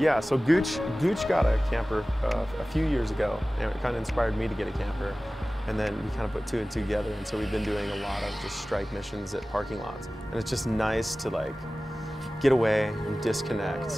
Yeah, so Gooch, Gooch got a camper uh, a few years ago, and it kind of inspired me to get a camper. And then we kind of put two and two together, and so we've been doing a lot of just strike missions at parking lots. And it's just nice to like get away and disconnect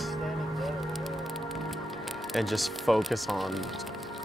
and just focus on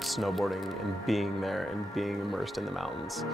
snowboarding and being there and being immersed in the mountains.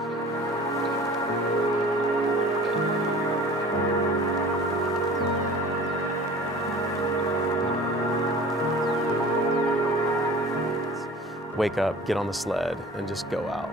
Wake up, get on the sled, and just go out.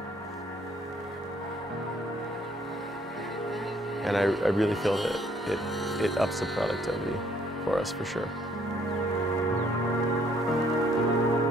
And I, I really feel that it, it ups the productivity for us for sure.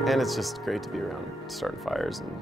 And it's just great to be around starting fires and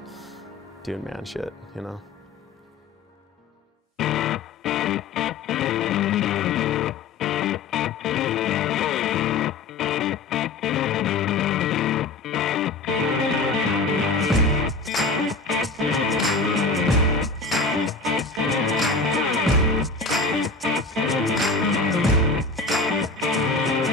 doing man shit, you know?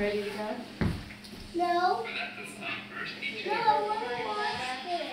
Ready to go? No. No, I want it.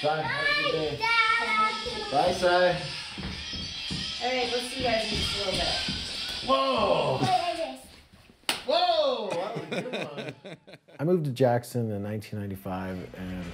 Sai, have a good. Dad. Bye, Sai. All right, we'll see you guys in just a little bit. Whoa! Wait, I just- Whoa! That was good one. I moved to Jackson in 1995, and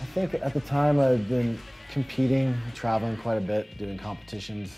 I think at the time I'd been competing, traveling quite a bit, doing competitions,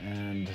and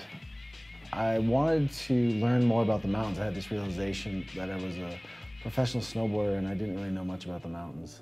I wanted to learn more about the mountains. I had this realization that I was a professional snowboarder and I didn't really know much about the mountains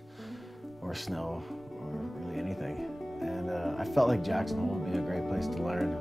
or snow or really anything. And uh, I felt like Jackson Hole would be a great place to learn.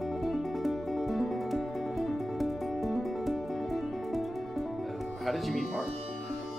How did you meet Mark?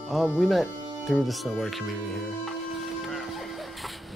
Um, we met through the snowboard community here.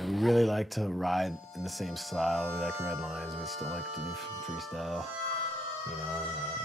And we really like to ride in the same style. We like red lines. We still like to do freestyle. You know, uh,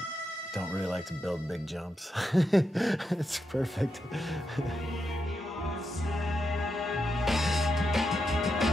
don't really like to build big jumps. it's perfect.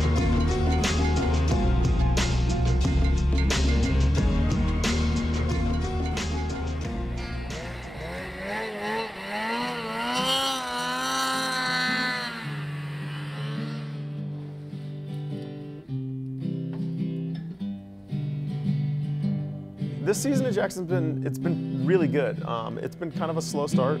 This season at Jackson's been it's been really good. Um, it's been kind of a slow start.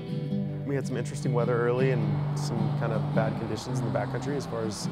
We had some interesting weather early and some kind of bad conditions in the backcountry as far as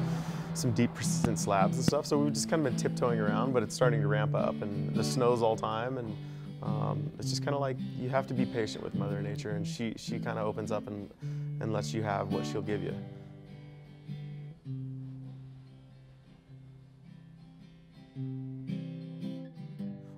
some deep persistent slabs and stuff. So we've just kind of been tiptoeing around, but it's starting to ramp up and the snow's all time and um, it's just kind of like you have to be patient with Mother Nature and she she kind of opens up and and lets you have what she'll give you.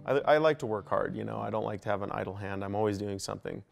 I, I like to work hard, you know. I don't like to have an idle hand. I'm always doing something.